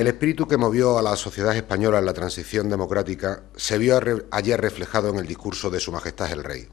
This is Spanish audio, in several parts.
El espíritu que movió a la sociedad española en la transición democrática se vio ayer reflejado en el discurso de Su Majestad el Rey.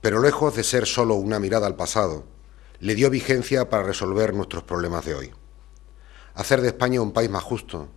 Pero lejos de ser solo una mirada al pasado, le dio vigencia para resolver nuestros problemas de hoy. Hacer de España un país más justo,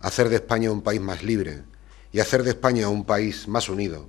hacer de España un país más libre y hacer de España un país más unido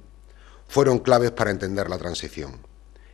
fueron claves para entender la transición.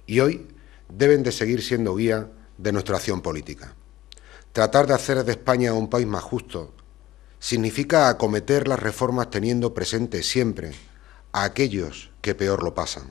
Y hoy deben de seguir siendo guía de nuestra acción política. Tratar de hacer de España un país más justo significa acometer las reformas teniendo presente siempre a aquellos que peor lo pasan.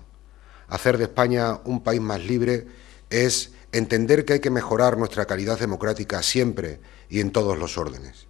Hacer de España un país más libre es entender que hay que mejorar nuestra calidad democrática siempre y en todos los órdenes.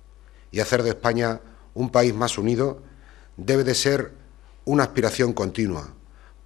Y hacer de España un país más unido debe de ser una aspiración continua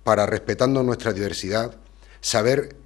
para, respetando nuestra diversidad, saber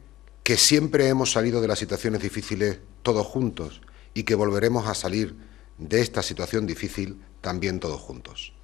que siempre hemos salido de las situaciones difíciles todos juntos y que volveremos a salir de esta situación difícil también todos juntos.